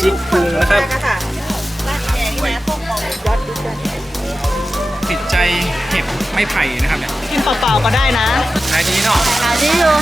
จิกพุงนะครับติดใจเห็ดไม่ไผ่นะครับเนี่ยกินเปล่าๆก็ได้นะขายดีเนาะขายดีอยู่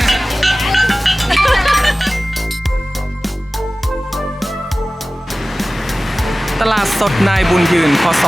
ตลาดสดนายบุญยืน พศ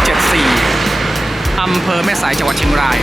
2474 อำเภอแม่สายจังหวัดเชียงราย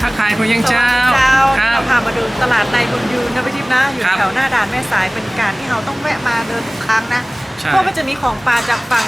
ถ้าขายคุณยังเจ้าเจ้าครัเราบพามาดูตลาดในบุญยืนนะพี่ทิพย์นะ อยู่ครับแถวหน้าด่านแม่สายเป็นการที่เราต้องแวะมาเดินทุกครั้งนะใช่เพราะมันจะมีของปลาจากฝั่ง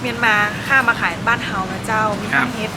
เมียนมาข้ามมาขายบ้านเฮานะเจ้า มีครัทั้บงเฮ็ด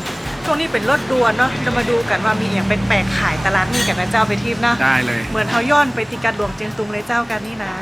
ช่วงนี้เป็นรถด่วนเนาะเรามาดูกันว่ามีอย่างเป็นแปลกๆขายตลาดนี่กันนะเจ้าไปทิพย์นะ ได้เลย เหมือนเขาย้อนไปที่การหลวงเจียงตุงเลยเจ้ากันนี่นะ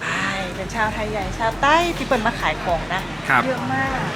ไปเป็นชาวไทยใหญ่ชาวใต้ที่เปิดมาขายของนะครับเยอะมาก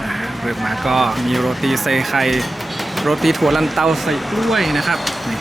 อ่าเปิดมาก็มีโรตีใส่ไข่ โรตีถั่วลันเตาใส่กล้วยนะครับนี่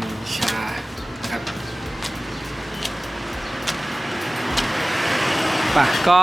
มีชานะครับป่ะก็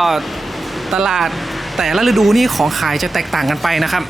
ตลาดแต่ละฤดูนี่ของขายจะแตกต่างกันไปนะครับ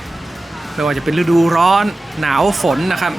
ไม่ว่าจะเป็นฤดูร้อนหนาวฝนนะครับ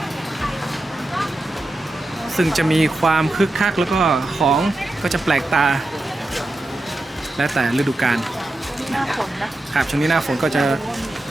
ซึ่งจะมีความคึกคักแล้วก็ของก็จะแปลกตา และแต่ฤดูกาล หน้าฝนนะครับช่วงนี้หน้าฝนก็จะ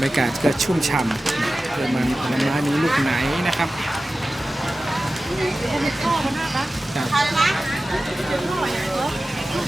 บรรยากาศก็ชุ่มฉ่ำเกิดมามีผลไม้มีลูกไหนนะครับครับ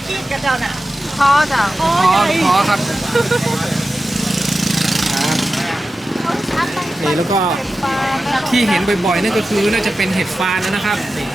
กี้กระเจ้าน่ะพ่อจ้ะพ่อขอใหญ่ขอครับครับนี่แล้วก็ที่เห็นบ่อยๆนั่นก็คือน่าจะเป็นเห็ดฟานนะครับนี่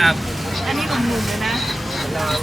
ครับอันนี้หนุ่มๆเลยนะ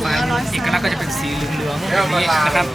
ฟานเอกลักษณ์ก็จะเป็นสีเหลืองๆแบบนี้นะครับ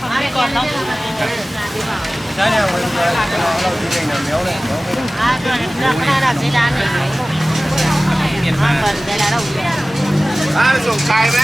ฝั่งนี้ก่อนเนาะเมียนมาอ่าส่งไกลไหม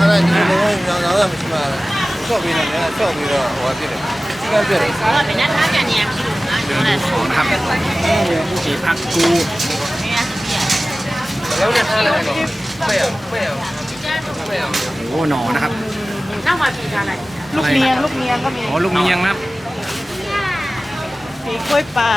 อะไรนี่เราเราเรา ทำชิมาชอบพี่นะเนี่ยชอบพี่เราหัวพี่เนี่ยที่กันเจอเดินดูขอนะครับมีผักกูแล้วเนี่ยอะไรก็ไม่เอาไม่เอาไม่เอาโอ้หนอนะครับลูกเนียงลูกเนียงก็มีอ๋อลูกเนียงนะครับ มีกล้วยป่า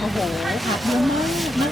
โอ้โหผักเยอะมากนะ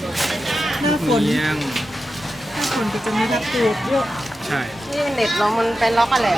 หน้าฝนเนียง หน้าฝนก็จะมีผักกูดเยอะใช่ นี่เน็ตเรามันไปล็อกอะไร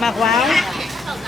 หมากว้าว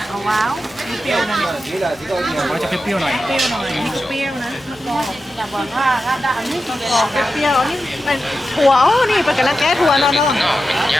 เอาว้าวมีเปรี้ยวนะนี่แหละที่เขาเนี่ยว่าจะเปรี้ยวๆหน่อยเปรี้ยวหน่อยนี่ก็เปรี้ยวนะมะกอกอย่าบอกว่าถ้าได้อันนี้ต้องกอกเปรี้ยวๆอันนี้เป็นถั่วอ๋อนี่เป็นกระแก้ถั่วเนาะเนาะ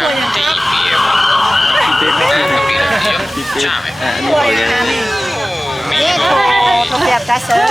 ถั่วอย่างครับถั่วอย่างนั้นนี่นี่โทรโทรเรียบจะซื้อ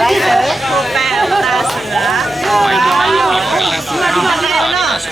ได้ซื้อถั่วแป้งตาเสือ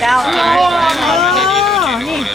เจ้า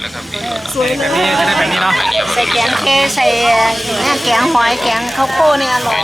โอ้นี่สวยเลยนี่จะได้แบบนี้เนาะใส่แกงเคใส่เนี่ยแกงหอยแกงข้าวโพดนี่อร่อย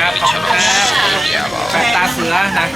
ครับขอบคุณครับแบบตาเสือนะครับ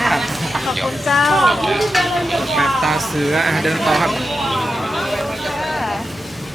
ขอบคุณเจ้าแบบตาเสืออะเดินต่อครับ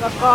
แล้วก็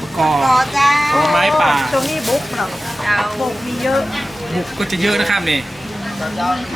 ประกอบต่อจ้าผลไม้ป่าตรงนี้บุ๊กเนาะบุกมีเยอะ บุกก็จะเยอะนะครับนี่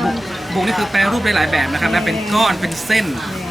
บุกบุกนี่คือแปรรูปได้หลายแบบนะครับนะเป็นก้อนเป็นเส้น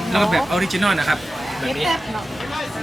แล้วก็แบบออริจินอลนะครับ แบบเฮ็ดนี้แซ่บเนาะ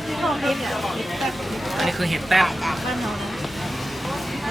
ที่เขาเฮ็ดเนี่ยเฮ็ดแซ่บอันนี้คือเห็ดแต้มบ้านเรานะ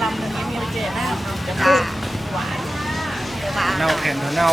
ลำหนึงมีเจหน้าจ้าเน่าแผ่นเน่า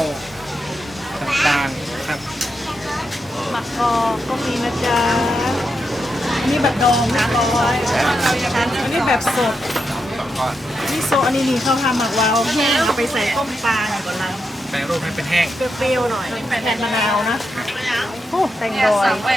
ต่างๆนะครับหมักกอกก็มีนะจ๊ะนี่แบบดองนะบอยอันนี้แบบสดนี่โซอันนี้นี่เขาทำหมักวาวแห้งเอาไปใส่ต้มปลาหน่อยก่อนละ แปรรูปให้เป็นแห้ง เปรี้ยวๆหน่อยแผ่นมะนาวนะโอ้แตงดอย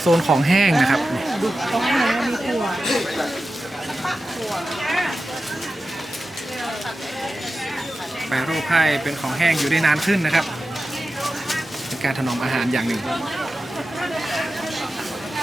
โซนของแห้งนะครับนี่ดูตรงไหนว่ามีถั่วแปรรูปให้เป็นของแห้งอยู่ได้นานขึ้นนะครับ เป็นการถนอมอาหารอย่างหนึ่ง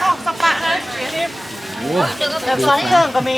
ออกสปะนะเดี๋ยวนี้โอ้แบบสองเครื่องก็มี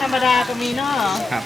ธรรมดาก็มีเนาะครับ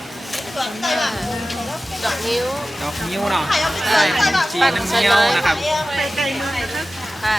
ดอกนิ้วดอกนิ้วเนาะใส่ขนมจีนน้ำเงี้ยวนะครับไปไกลเมืองนะคะค่ะ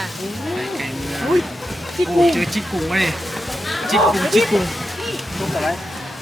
ใส่ไก่เมืองอุ้ยจิกโอ้กุ้งเจอจิกกุงมาเลยจิกกุงจิกกุง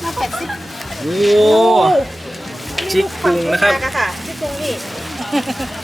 มาแปดสิบโอ้จิกกุงนะครับมาค่ะจิกกุ้งนี่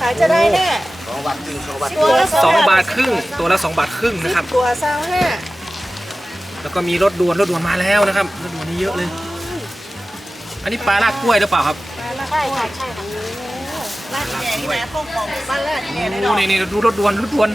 ขายจะได้แน่สองบาทครึ่งสองบาทตัวละสองบาทครึ่งตัวละสองบาทครึ่งนะครับตัวซาวห้าแล้วก็มีรถด่วนรถด่วนมาแล้วนะครับรถด่วนนี่เยอะเลย อันนี้ปลาลากกล้วยหรือเปล่าครับใช่ค่ะใช่ค่ะร้านใหญ่นี่นะพวกของบ้านแรกโอ้นี่นี่ดูรถด่วนรถด่วน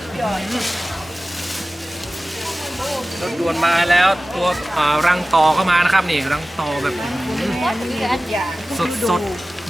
รถด่วนมาแล้วตัวอ่ารังต่อก็มานะครับนี่รังต่อแบบอื้อหืออันยาสดสด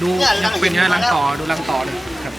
ดูยังเป็นยังไงรังต่อดูรังต่อเลยครับ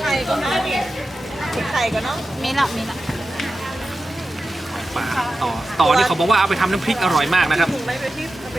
ไข่ก็นะไข่ก็เนาะมีละมีละปลาต่อต่อนี่เขาบอกว่าเอาไปทำน้ำพริกอร่อยมากนะครับ ถุงไม่ไปที่ไป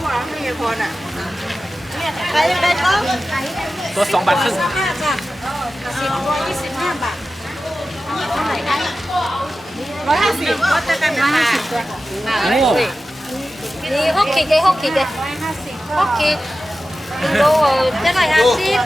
ขวาให้ยายพรอะ ใครยังได้ต้องตัวสองบาทครึ่งห้าจ้ะสิบร้อยยี่สิบห้าบาทเท่าไหร่ได้ร้อยห้าสิบก็จะกันร้อยค่ะห้าสิบตัวโอ้นี่หกขีดเลยหกขีดเลยหกขีดโลเท่าไหร่ห้าสิบ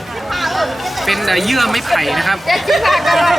เป็นเอ่อเยื่อไม้ไผ่นะครับเจ็ดสิบบาทก็ร้อย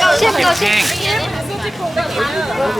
เก้าสิบเก็บเก้าสิบแห้ง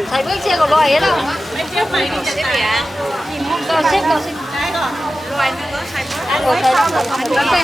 ใส่เบื้องเชียงก็ร้อยแล้วไม่เที่ยวไปนี่จะได้เก้าสิบเก้าสิบได้ก่อนร้อย นึงก็ใช้หมดโอ้ใส่ต้องทำบุญไป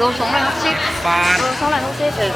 รวมสองร้อยหกสิบปลารวมสองร้อยหกสิบ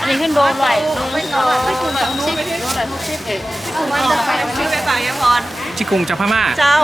อันนี้ขึ้นโดนไหวโดนไม่ต่อไม่คูณสองสิบโดนไหวหกสิบเออเอาวันจะไปชื่อไปฝากยายพรจิกุงจากพม่าเจ้า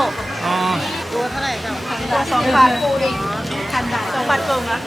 อ๋อตัวเท่าไหร่เจ้าตัวสองบาทปูดิพันบาทสองบาทเกินนะ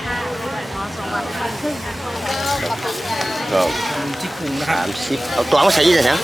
ก็จิกุงนะครับสามสิบเอาตัวมาใส่ยี่สิบนะ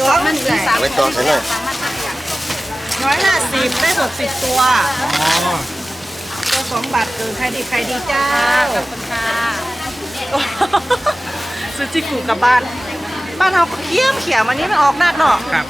ตัวมันใหญ่เอาไว้ตัวใส่หน่อย ร้อยห้าสิบได้หกสิบตัวอ๋อตัวสองบาทเกินใครดีใครดีเจ้าขอบคุณค่ะซื้อจิกูกลับบ้าน บ้านเราก็เขี้ยมเขียมอันนี้มันออกหนักเนาะครับ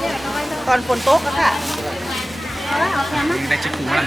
ตอนฝนตกอะค่ะได้จิกุงละ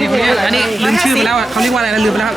นี่คนนี้อันนี้ลืมชื่อไปแล้วอะเขาเรียกว่าอะไรนะลืมไปแล้วครับ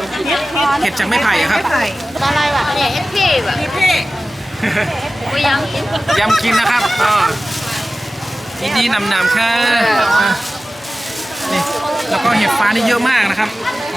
เห็ดจากไม้ไผ่อะครับไม้ไผ่ตอนอะไรวะเนี่ยเอฟพีแบบนี่เพ่กูยังกินยำกินนะครับก็ ดีดีนำนำค่ะอะนี่แล้วก็เห็ดฟ้านี่เยอะมากนะครับ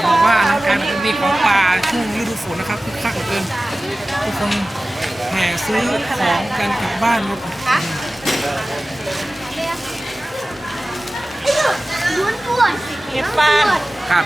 บอกว่าอลังการดีของป่าช่วงฤดูฝนนะครับคึกคักเหลือเกินทุกคนแห่ซื้อของกันกลับบ้านหมดเห็ดฟานครับ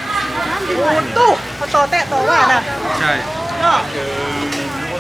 ปูตุ๊กพอต่อแตะต่อว่าน่ะใช่เนาะ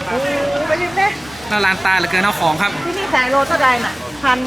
โอ้ไปริมเด้น่าลานตาเหลือเกินเอาของครับ ที่นี่ขายโลเท่าใดน่ะพัน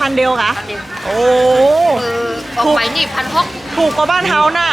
พันเดียวค่ะโอ้เออออกไหมนี่พันหกถูกกว่าบ้านเฮาน่ะ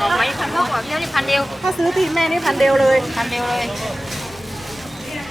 ออกไหมพันหกออกเที่ยวนี่พันเดียวถ้าซื้อที่แม่นี่พันเดียวเลยพันเดียวเลย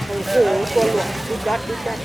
โอ้โหตัวหลวงดุดัดดุดัด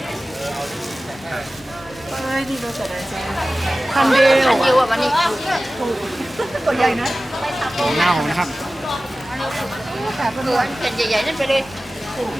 ไปที่เราจะได้จ้าพันเดียวพันเดียวอะวันนี้ตัวใหญ่นะเน่านะครับเออแผ่นใหญ่ๆนั่นไปเลย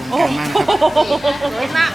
โอ้ขอบคุณมาก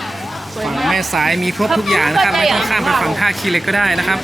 นะครับสวยมากฝั่งแม่สายมีครบทุกอย่างนะครับไม่ต้องข้ามไปฝั่งท่าคีเหล็กก็ได้นะครับ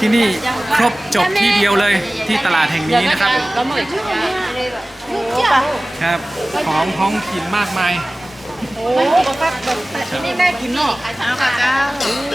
ที่นี่ครบจบที่เดียวเลยที่ตลาดแห่งนี้นะครับก็เหมือนกันเลยแบบโหป่ะครับของท้องถิ่นมากมายโอ้แบบแบบแต่ที่นี่น่ากินเนาะเอาค่ะเจ้า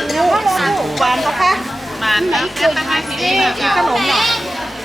เดี๋ยวว่าเราหวานปะคะมาเจ้าแค่ตั้งห้าสิบนี่บาทกินเจ้าขนมเนาะ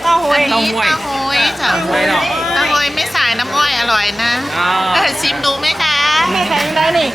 เต้าหวยเต้าหวยเต้าหวยเจ้าเต้าหวยเนาะเต้าหวยไม่สายน้ำอ้อยอร่อยนะอ่าเออชิมดูไหมคะแม่ขายยังไงนี่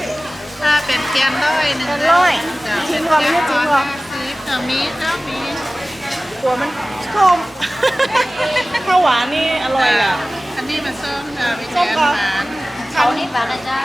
ถ้าเป็นเทียนด้อยหนึ่งเทียนด้อยเจ้าจริเป็นงเหรอเทียนไม่จริงเหรอห้าสิบเจ้ามีเจ้ามีกลัวมันชมข้าวหวานนี่อร่อยอะ อันนี้มันส้มเจ้ามีส้เทีมยนเหรอ หวานเขานี่บาทนะจ้า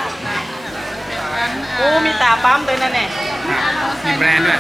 อันโอ้มีตาปั๊มด้วยนั่นแน่ครับมีแบรนด์ด้วย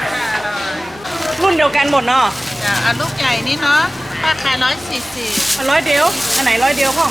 รุ่นเดียวกันหมดเนาะเจ้าอันลูกใหญ่นี่เนาะป้าขายร้อยสี่สิบอันร้อยเดียว อันไหนร้อยเดียวพ่อง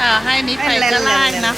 เอ่าให้นิดไปก็ไล่นะ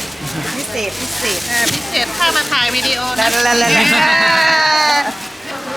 พิเศษพิเศษเออพิเศษถ้ามาถ่ายวิดีโอนะลาลาลาลา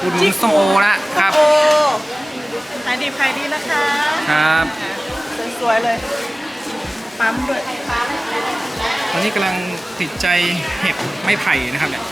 อุดหนุนส้มโอละครับโอ้ขายดีขายดีนะคะครับ สวยๆเลย ปั๊มด้วยตอนนี้กำลังติดใจเห็ดไม้ไผ่นะครับเนี่ย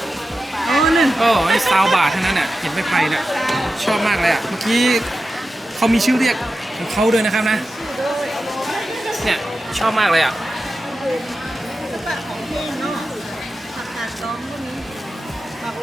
โอ้หนึ่งก็ไอ้ซาวบาททั้งนั้นเนี่ยเห็ดไม้ไผ่เนี่ยชอบมากเลยอะเมื่อกี้เขามีชื่อเรียกของเขาด้วยนะครับนะเนี่ยชอบมากเลยอะ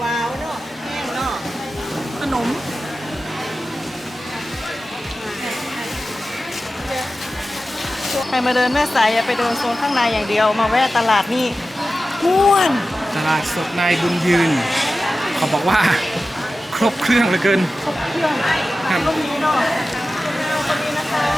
วาวเนาะแห้งเนาะขนมใครมาเดินแม่สายอย่าไปเดินโซนข้างในอย่างเดียวมาแวะตลาดนี่ม่วนตลาดสดนายบุญยืน เขาบอกว่า ครบเครื่องเหลือเกินครบเครื่องครับก็มีเนาะ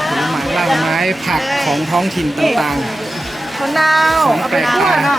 ผลไม้ล่างไม้ผักของท้องถิ่นต่างๆคนดาวของแปลกตา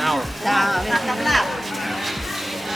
เนาะๆถั่วเน่าจ้าผักกับลาบ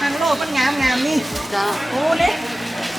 ทางโลกมันงามงามนี่จ้าโอ้เนี่ย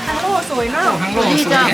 ทางโลกสวยเนาะโอ้ทั้งโลกสวย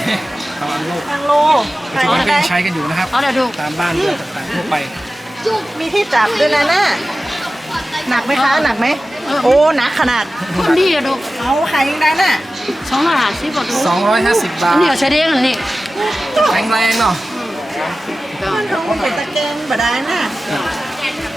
เขาอันโลกทางโลกใครที่ว่าจะเป็ได้นใช้กันอยู่นะครับ เอาเดี๋ยวดู ตามบ้านเรือนต่างๆทั่วไป มีที่จับด้วยนะน่ะหนักไหมคะ หนักไหม โอ้หนักขนาดคนดีอะดูเอาใครยังได้น่ะสองร้อยห้าสิบอะดู250บาทอันนี้เอาใช้ได้ยังไงนี่แรงแรงๆเนาะ มันท้องเป็นตะแกรงบดาน่ะ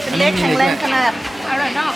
เป็นเล็กแข็งแรงขนาดอร่อยเนาะ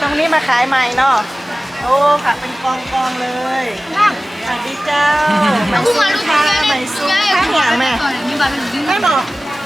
ตรงนี้มาขายใหม่เนาะโอ้ค่ะเป็นกองกองๆเลยสวัสดีเจ้าใหม่ซุ้มค่ะใหม่ซุ้มข้างอย่างแม่มีบาร์บีคิวแม่บอก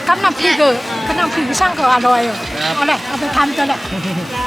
กับน้ำพริกเออกับน้ำพริกช่างก็อร่อยอะเอาเลยเอาไปทำกันแหละจ้า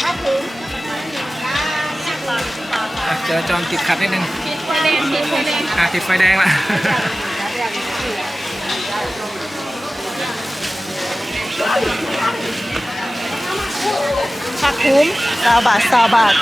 ถ้าถึงอะจราจรติดขัดนิดนึง อะติดไฟแดงละผักคุ้มสาวบาทสาวบาท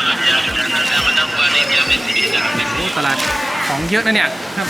โอ้ตลาดของเยอะนะเนี่ยครับ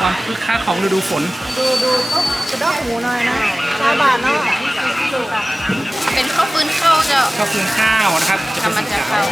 ความคึกคักของฤดูฝน ดูดูก็กระดอกหมูหน่อยนะสาวบาทเนาะเป็นข้าวฟืนข้าวเจ้าข้าวฟืนข้าวนะครับจะเป็นทำมาสีจากขาข้าวว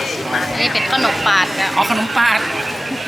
อันนี้เป็นขนมปาดเจ้าอ๋อขนมปาด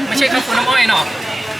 ไม่ใช่ข้าวฟืนน้ำอ้อยเนาะ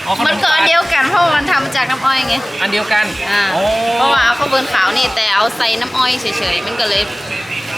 อ๋อขนมันมก็ปาอัดนเดียวกันเพราะว่ามันทำจากน้ำอ้อยไงอันเดียวกันอ่าโอ้เพราะว่าเอาข้าวฟืนขาวนี่แต่เอาใส่น้ำอ้อยเฉยๆมันก็เลย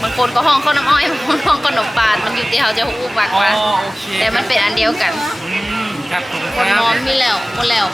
บางคนก็ห้องข้าวน้ำอ้อยบางคนห้องขนมปาดมันอยู่ที่เขาจะหูบักอ๋อว่าโอเคแต่มันเป็นอันเดียวกันอืมครับขอบคุณคนครับมองมีแล้วหมดแล้ว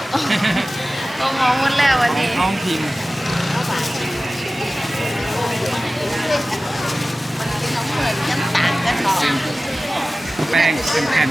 ก็มองหมดแล้ววันนี้ท้องถิ่นยังต่างกันเนาะ แป้งเป็นแผ่น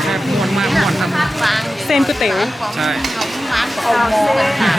แค่ม้วนมากม้วนทำฟางเส้นก๋วยเตี๋ยว ใช่ เขามาเขาโมกันค่ะ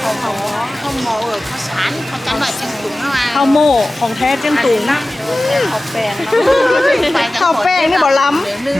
เขาโมเขาโมเออเขาสารเขาจังหวัดจึงถุงเข้ามาข้าวโม่ของแท้เจียงตุง เขาแปลงข้าวแป้งนี่บ่ล้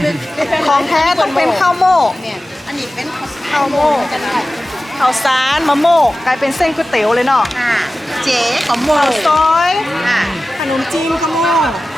ำ ของแท้ต้องเป็นข้าวโม่เนี่ยอันนี้เป็นข้าวข้าวโม่ข้าวสารมะโม่กลายเป็นเส้นก๋วยเตี๋ยวเลยเนาะค่ะเจ๊กับโมข้าวซอยค่ะขนมจีนข้าวโม่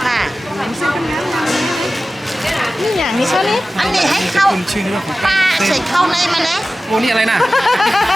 ค่ะนี่ อย่างนี้ใช่ไหมอันนี้ให้นี่จะเข้าขึ้นชื่อในเรื่องของป้าแป้งใส่เข้าในมานะโอ้นี่อะไรน่ะ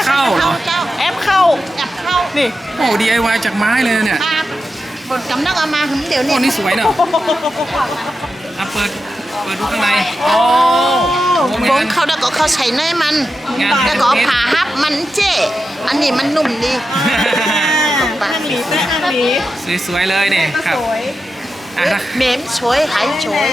ข้าวเหรเข้าอเจ้าแอปเข้า จับเข้านี่โอ้ DIY จากไม้เลยเนี่ยป้าบนกำนักเอามาหึงเดี๋ยวโอ้นี้นี่สวยเนอะอะเปิดเปิดดูข้างในโอ้โหเหมือนบกันนเขาแล้วก็เขาใส่เนยมัน งาน แล้วก็เอาผ่าฮับมันเจ๊อันนี้มันนุ่มดี อ่าอังหลีแป้งอังหลีสวยๆเลยเนี่ยครับ สวย อะนะเมมโฉยหายโฉย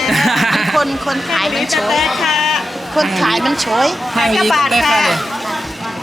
อันคนคนขายมันโฉยแป้งค่ะคนขายมันโฉยห้างนี้ได้ค่าเลย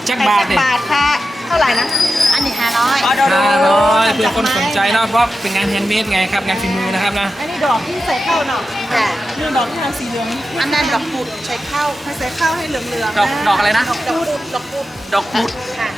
จักบาทเนี่ย บาทค่ะ เท่าไหร่นะ อันนี้ห้าร้อยอ๋อดอกห้าร้อยเพื่อคนสนใจเนอะเพราะเป็นงานแฮนด์เมดไงครับงานฝีมือนะครับนะอันนี้ดอกที่ใส่ข้าวเนาะค่ะนี่ดอกที่ทำสีเหลืองอันนั้นดอกปุดใช้ข้าวให้ใส่ข้าวให้เหลืองๆดอกดอกอะไรนะดอกปุดดอกปุดดอกปุด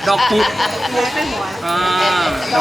ดอกปุดหัวไปหัวอ่า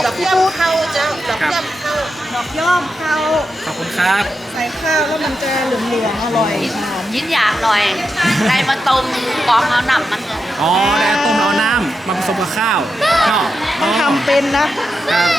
ดอกเยี่ยมเข้าเจ้าดอกเยี่ยมเข้าดอกย่อมข้าวขอบคุณครับ ใส่ข้าวแล้วมันจะเหลืองๆอร่อยหอมยินอยากหน่อยได้มาต้มกองเอาหนับมันอ๋อแล้วต้มเอาน้ำมาผสมกับข้าวเนาะต้องทำเป็นนะ ครับ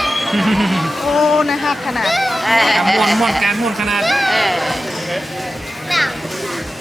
โอ้นะคะขนาดเออการม้วนม้วนการม้วนขนาด เออ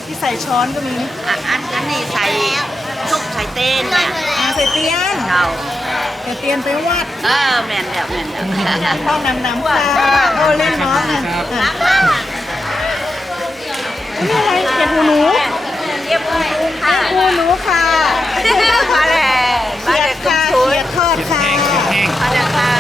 ที่ใส่ช้อนก็มีอันอันอันนี้ใส่ชุบใส่เต้นเนี่ยอาใส่เตียนเราเดี๋ยวเตียนไปวัดเออแม่นแล้วแม่นแล้วข้าวนำน้ำค่ะโอ้เล่นน้องอะ ครับอะ นี่อะไรเห็ดหูหนูเรียบร้อยค่ะหูหนูค่ะมาแล้วเขียดค่ะเขียดทอดค่ะแห้งแห้งมาแล้วค่ะ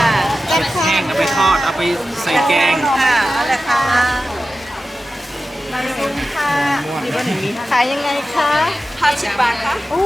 กันค่ะแห้งเอาไปทอดเอาไปใส่แกงค่ะเอาเลยค่ะมาเลยค่ะขายยังไงคะห้าสิบบาทค่ะโอ้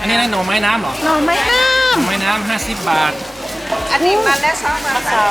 อันนี้อะไรหน่อไม้น้ำเหรอหน่อไม้น้หน่อไม้น้ำห้าสิบบาทำอันนี้มันแล้วซอสมะเสา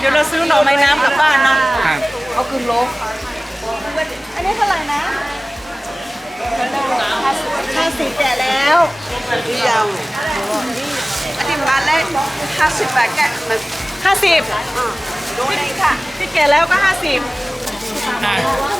เดี๋ยวเราซื้อหน่อไม้น้ำกลับบ้านเนาะครับเอาครึ่งโลอันนี้เท่าไหร่นะห้าสิบแก่แล้วเดียวอันนี้มาแรกห้าสิบบาทแกห้าสิบดูนี่ค่ะที่แก่แล้วก็ห้าสิบอะ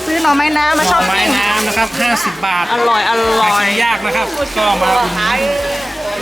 ซื้อหน่อไม้น้ำมาหชน่ออบไม้กินน้ำนะครับ 50 บาทอร่อยอร่หาอยกินยากนะครับ ก็มาอุดหนุน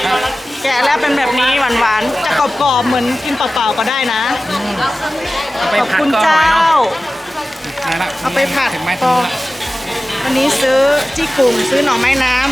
ครับ แกะแล้วเป็นแบบนี้หวานๆ จะกรอบๆ เหมือนกินเปล่าๆ ก็ได้นะเอาไปขอบผัดคุณก็อร่เจ้าอยเนาะได้ละเอาไปผัดเห็นไหมตรงนี้ละวันนี้ซื้อจี้กุ่งซื้อหน่อไม้น้ำ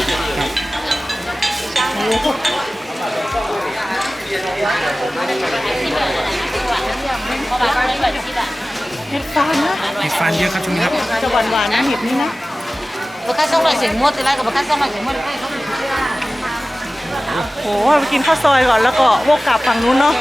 โอ้โหเห็ดฟางนะเห็ดฟานเยอะครับช่วงนี้ครับ จะหวานหวานๆนะเห็ดนี่นะ Baka xong lại sỉnh mua từ lại, baka xong lại sỉnh mua. โอ้โหไปกินข้าวซอยก่อนแล้วก็วกกลับฝั่งนู้นเนาะ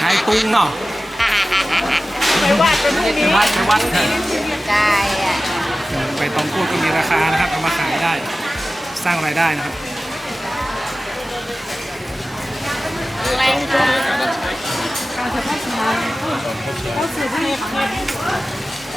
ขายตุ้งเนาะไปวาดเป็นพรุ่งนี้วัดไปวัด Cài à. ไปตองพูดก็มีราคานะครับเอามาขายได้ สร้างรายได้นะครับ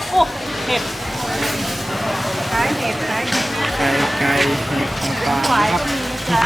โอ้เห็ด ขายเห็ดขายเห็ดไก่ไก่เห็ดของปลาหวายครับมีจ๊ะ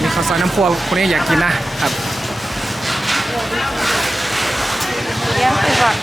มีข้าวซอยน้ำพวคนนี้อยากกินนะครับเลี้ยงไปก่อน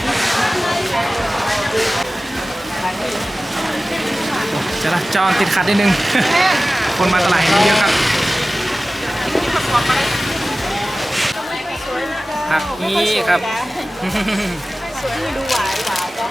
จะละจอนติดขัดนิดนึง คนมาตลาดนี้เยอะครับผักนี้ครับ สวยดูหวายหวายจ้ะ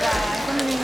หวายก็มี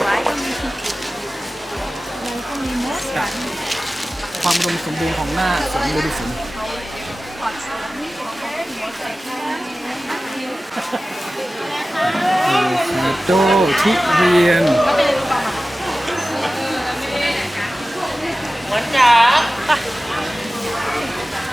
หวายก็มีมันก็มีมดจ้ะความอุดมสมบูรณ์ของหน้าสวนฤดูฝนโดทุเรียน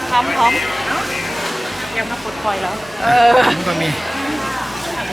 พร้อมพร้อม ยังมาปลดปล่อยแล้ว เออมันก็มีอั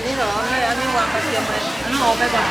นนี้เหรอไม่อันนี้วางกระเทียมเลยรอไปก่อน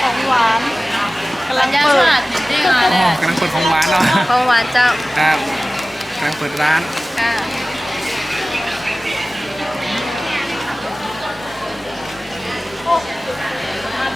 ของหวาน กำลัง Bánh เปิด chát đi อ๋ rồi อ nè. กำลังเปิดของหวานแล้ว Không hoàn trọng. ครับกำลังเปิดร้าน À.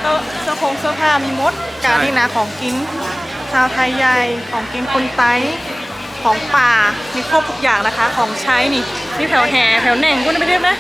โต๊ะเสื้อผงเสื้อผ้ามีมดกานี่นะของกินชาวไทยใหญ่ของกินคนไต้ของป่ามีครบทุกอย่างนะคะ ของใช้นี่นี่แถวแห่แถวแหน่งก็ไม่เรียบนะ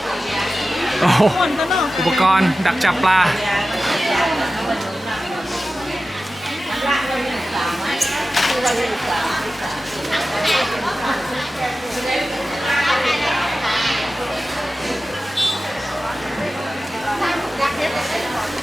โอ้โหคนก็เนาะอุปกรณ์ดักจับปลา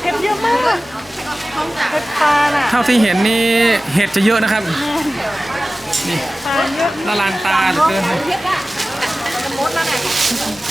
เห็ดเยอะมากเห็ดปลาน่ะเท่าที่เห็นนี่เห็ดจะเยอะนะครับ นี่ปลาเยอะ ละลานตาเหลือเกิน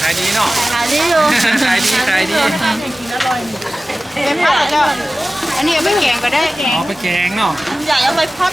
ขายดีเนาะ Là đi luôn. ขายดีขายดีเป็นพัดเหรอเจ้า Anh đi ở bên kèm vào đây. เอาไปแกงเนาะใหญ่เอาไปพัด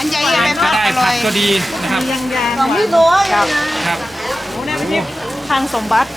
Anh dạy แก ở ง bên ก็ phát ได้อร่ผัอดยก็ดีนะครับยังยางของพี่น้อยครับโอ้เนี่ยไม่ใช่ทางสมบัติ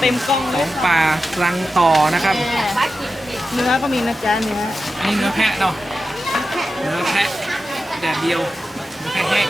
เต็มกล้องขเลอยงป่ารังต่อนะครับ เนื้อก็มีนะจ๊ะเนื้ออันนี้เนื้อแพะเนาะเนื้อแพะแดดเดียวเนื้อแพะแห้ง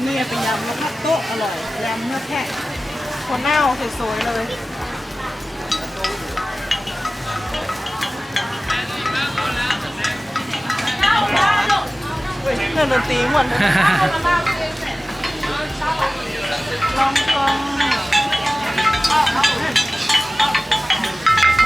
อันนี้เป็นยำแล้วก็โต๊ะอร่อยยำเนื้อแพะหัวเน่าสวยๆเลยเครื่องดนตรีหมดเลยลองกอง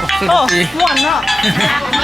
โอ้เครื่องดโอ้นตรีม่วนเนาะ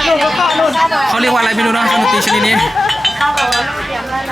นู่นก็เข้านู่นเขาเรียกว่าอะไรไม่รู้เนาะดนตรีชนิดนี้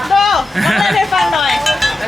โตเล่นให้ฟังหน่อย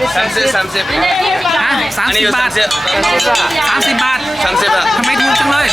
30 30เล่นให้ฟังหฮะน่อยสามสิบบาท30สามสิบบาท30บาททำไมถูกจังเลย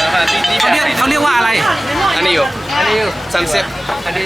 เขาเรียกเขาเรียกว่าอะไร อันนี้อยู่อันนี้อยู่30อันนี้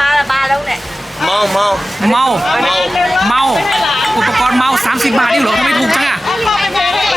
Ba là ba đâu nè. เมาเมาเมาเมาเมาอุปกรณ์เมา30บาทนี่เหรอทำไมถูกจังอะ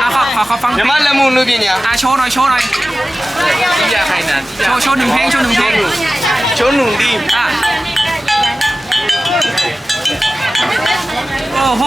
อะขอขอขอฟังเพลเดี๋ยวงมันละมุนรูบิเนี่ยอะโชว์หน่อยโชว์หน่อยที่อยากให้นะโชว์โชว์หนึ่งเพลงโชว์หนึ่งเพลงโชว์หนุ่มดีอะ โอ้โห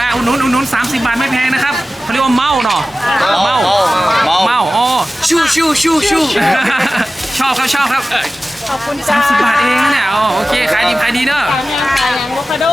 อะอุดนุนอุดหนุน30 บาทไม่แพงนะครับเขาเรียกว่าเมาเนาะเมาเมาเมาโอ้ชูชูชูชูชอบครับชอบครับขอบคุณจ้าสามสิบบาทเองนะเนี่ยโอเคขายดีขายดีเนอะขายยังขายยังโวคาโด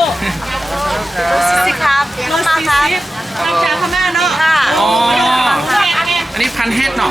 โรซิสิครับโรซิสิข้าวจ้าข้าวแม่เนาะค่อ๋ออันนี้พันเฮดเนาะ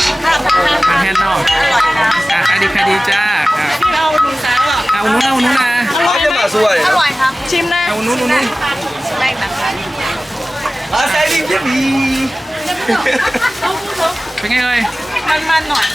พันเฮดเนาะอะขายดีขายดีจ้าพี่เอาหนุนสาวอะอาหนุนเอาหนุนนะอร่อยนะสวยอร่อยครับชิมนะเอาหนุนหนุน อ๋อใช่ดิเยี่ยมีเป็นไงเอ่ยมันมันหน่อย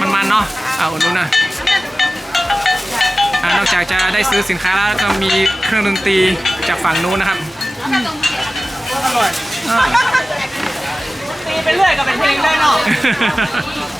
มันมันเนาะเอ่าดูนุนหน่อนอกจากจะได้ซื้อสินค้าแล้วก็มีเครื่องดนตรีจากฝั่งนู้นนะครับอร่อยอ่าตีไปเรื่อยกับเป็นเพลงได้เนาะ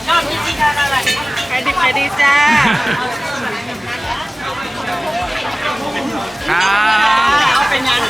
ยอดจริงๆอะไรขายดิบขาดีจ้า ครับเอาเป็นยัง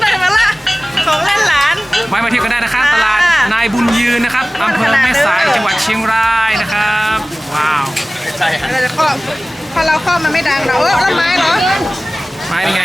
ได้มาละของเล่นหลาน ไว้มาเที่ยวกันได้นะครับ ตลาดนายบุญยืนนะครับอำเภอแม่สายจังหวัดเชียงรายนะครับ ว้าวเราจะครอบพอเราครอบมันไม่ดังเราเออแล้วไม้เหรอไม้เป็นไง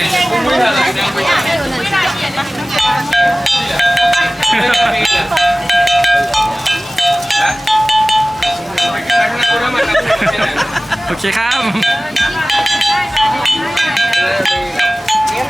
โอเคครับ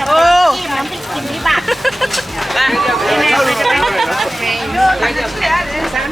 โอ้น้ำพริกกินที่บ้านไปนี่นี่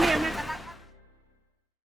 นี่